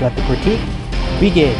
Let the critique begin.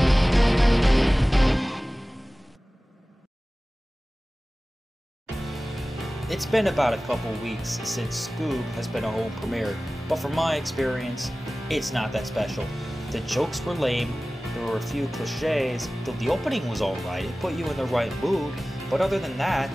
It's been about a couple weeks since Scoob has been a home premiere, but from my experience, it's not that special. The jokes were lame, there were a few cliches, though the opening was alright, it put you in the right mood, but other than that,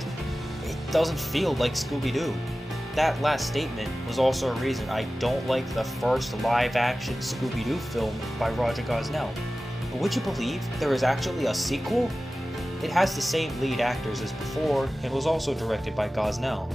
it doesn't feel like Scooby-Doo. That last statement was also a reason I don't like the first live-action Scooby-Doo film by Raja Gosnell. But would you believe there is actually a sequel? It has the same lead actors as before and was also directed by Gosnell.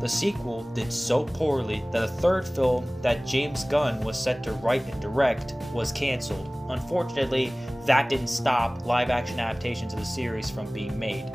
The sequel did so poorly that a third film that James Gunn was set to write and direct was cancelled. Unfortunately, that didn't stop live action adaptations of the series from being made.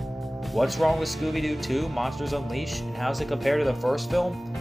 What's wrong with Scooby Doo 2 Monsters Unleashed and how does it compare to the first film?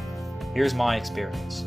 Here's my experience.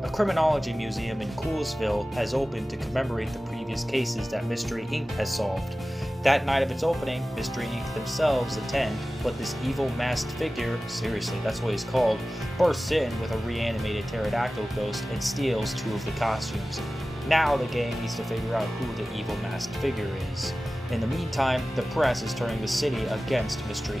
A criminology museum in Coolsville has opened to commemorate the previous cases that Mystery Inc. has solved. That night of its opening, Mystery Inc. themselves attend, but this evil masked figure, seriously, that's what he's called, bursts in with a reanimated pterodactyl ghost and steals two of the costumes. Now the gang needs to figure out who the evil masked figure is. In the meantime, the press is turning the city against Mystery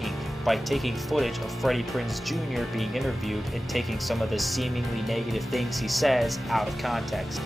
Inc. by taking footage of Freddie Prinze Jr. being interviewed and taking some of the seemingly negative things he says out of context.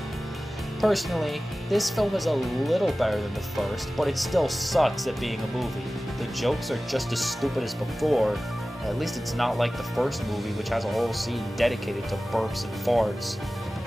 Personally, this film is a little better than the first, but it still sucks at being a movie. The jokes are just as stupid as before, at least it's not like the first movie, which has a whole scene dedicated to burps and farts.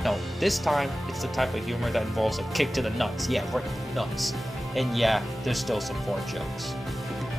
No, this time, it's the type of humor that involves a kick to the nuts. Yeah, right, nuts. And yeah, there's still some fart jokes.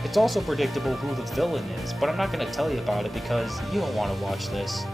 It's also predictable who the villain is, but I'm not going to tell you about it because you don't want to watch this.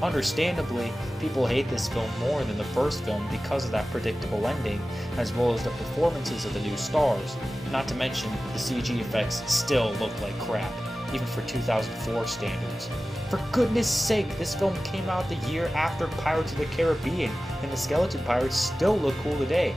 Understandably, people hate this film more than the first film because of that predictable ending, as well as the performances of the new stars. Not to mention, the CG effects still look like crap, even for 2004 standards. For goodness sake, this film came out the year after Pirates of the Caribbean, and the Skeleton Pirates still look cool today.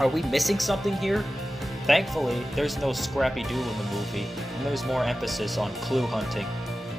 Are we missing something here? Thankfully, there's no Scrappy Doo in the movie, and there's more emphasis on clue hunting.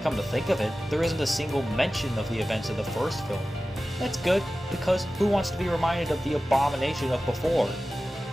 Come to think of it, there isn't a single mention of the events of the first film. That's good, because who wants to be reminded of the abomination of before?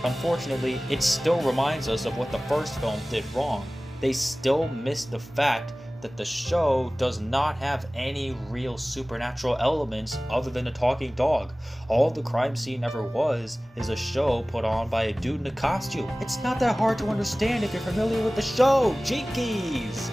Unfortunately, it still reminds us of what the first film did wrong. They still miss the fact that the show does not have any real supernatural elements other than a talking dog. All the crime scene ever was is a show put on by a dude in a costume. It's not that hard to understand if you're familiar with the show. Jinkies!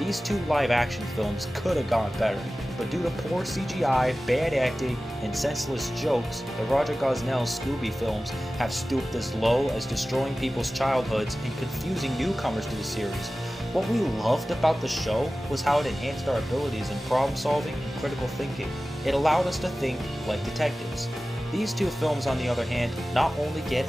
These two live action films could have gone better, but due to poor CGI, bad acting, and senseless jokes, the Raja Gosnell Scooby films have stooped as low as destroying people's childhoods and confusing newcomers to the series. What we loved about the show was how it enhanced our abilities in problem solving and critical thinking. It allowed us to think like detectives. These two films, on the other hand, not only get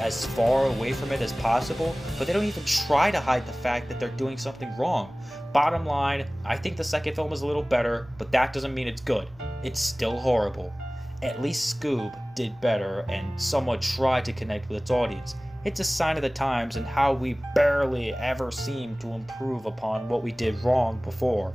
as far away from it as possible, but they don't even try to hide the fact that they're doing something wrong. Bottom line, I think the second film is a little better, but that doesn't mean it's good. It's still horrible. At least Scoob did better and somewhat tried to connect with its audience. It's a sign of the times and how we barely ever seem to improve upon what we did wrong before.